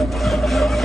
you